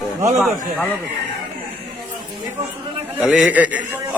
করছে তাহলে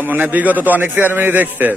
মানে বিগত তো অনেক চেয়ারম্যানই দেখছেন।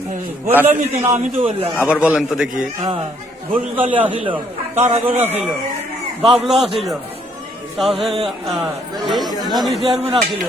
আমি তো বললাম। আবার বলেন তো দেখি। হ্যাঁ ভুজতালি আসিল তারাগড় আসিল বাবলু আসিল তারপরে মনি চেয়ারম্যান আসিল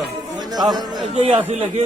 এই আসিল কি?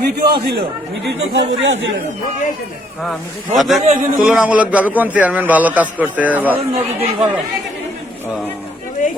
মিটু আসিল মিটু তো খবরই আসিল হ্যাঁ তুলনামূলক ভাবে কোন চেয়ারম্যান ভালো কাজ করছে ভালো।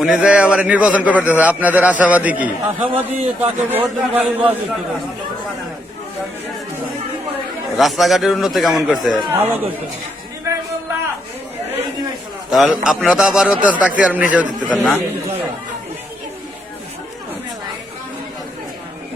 উনি যে আবার নির্বাচন করতে আপনাদের আশাবাদী কি? আশাবাদী তাকে ভোট। রাস্তাঘাটের উন্নতি কেমন করছে? ভালো করছে। তাহলে আপনারা তো আবার তাকে চেয়ারম্যান হিসেবে দিতে চান না?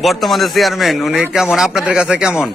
বর্তমানে চেয়ারম্যান উনি কেমন? আপনাদের কাছে কেমন?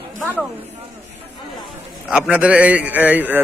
আপনাদের এই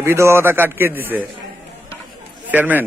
বিধবা ভাতা কার্ড কে দিছে। চেয়ারম্যান?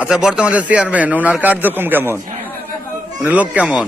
আচ্ছা বর্তমানে চেয়ারম্যান ওনার কার্যক্রম কেমন? উনি লোক কেমন?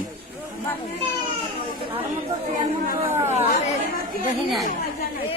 নাই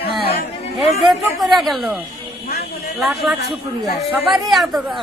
হ্যাঁ করে লাখ লাখ সবারই করা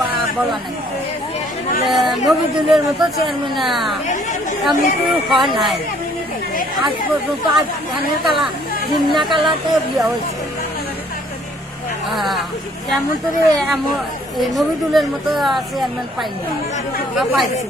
বা বলা নবীদুলের মতো চেয়ারম্যান নাই। আজ পর্যন্ত আজ কালা জিমনা কালাতে বিয়ে হয়েছে। তেমন করে এমন, এই মতো চেয়ারম্যান পাইনি বা পাইছি।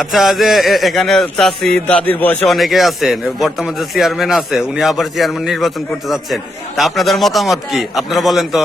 আচ্ছা যে এখানে চাষি দাদির বয়সে অনেকে আছেন, বর্তমানে যে চেয়ারম্যান আছে, উনি আবার চেয়ারম্যান নির্বাচন করতে যাচ্ছেন। তা আপনাদের মতামত কি? আপনারা বলেন তো।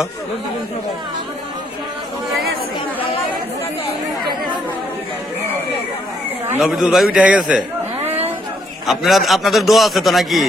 নবিদুল ভাই উঠে গেছে? আপনারা আপনাদের দোয়া আছে তো নাকি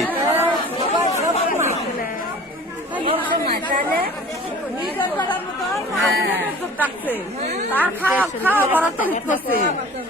হ্যাঁ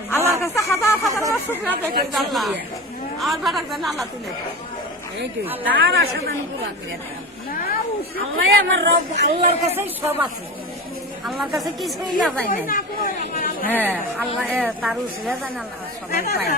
আল্লাহর কাছে হাজার আল্লাহ তার আমার সব আছে কাছে হ্যাঁ আল্লাহ তার আল্লাহ সবাই পায়